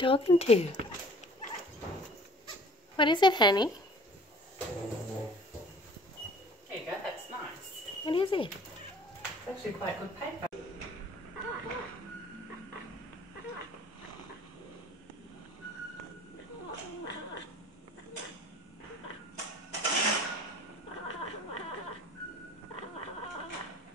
talking to? What is it, honey? There you go, that's nice. What is it? It's actually quite good paper.